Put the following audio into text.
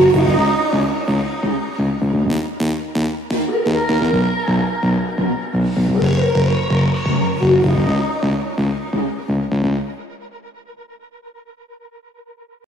you.